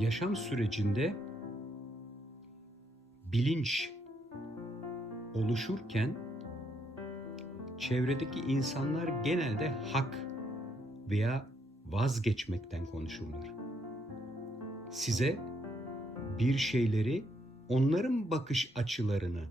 yaşam sürecinde bilinç oluşurken çevredeki insanlar genelde hak veya vazgeçmekten konuşurlar. Size bir şeyleri onların bakış açılarını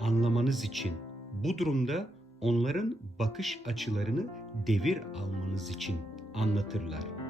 anlamanız için bu durumda onların bakış açılarını devir almanız için anlatırlar.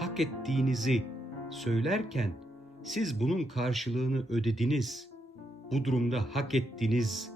Hak ettiğinizi söylerken siz bunun karşılığını ödediniz. Bu durumda hak ettiğiniz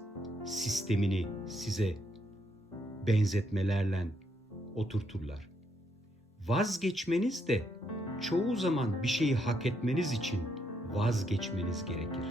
sistemini size benzetmelerle oturturlar. Vazgeçmeniz de çoğu zaman bir şeyi hak etmeniz için vazgeçmeniz gerekir.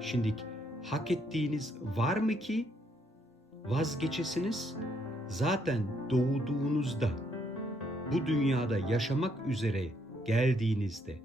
Şimdi hak ettiğiniz var mı ki vazgeçesiniz? Zaten doğduğunuzda bu dünyada yaşamak üzere geldiğinizde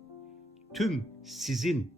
tüm sizin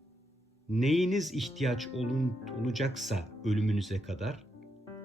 neyiniz ihtiyaç olun, olacaksa ölümünüze kadar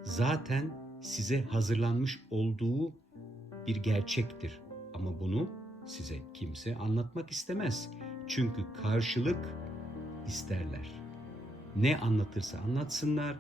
zaten size hazırlanmış olduğu bir gerçektir. Ama bunu size kimse anlatmak istemez. Çünkü karşılık isterler. Ne anlatırsa anlatsınlar,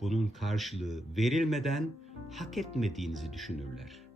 bunun karşılığı verilmeden hak etmediğinizi düşünürler.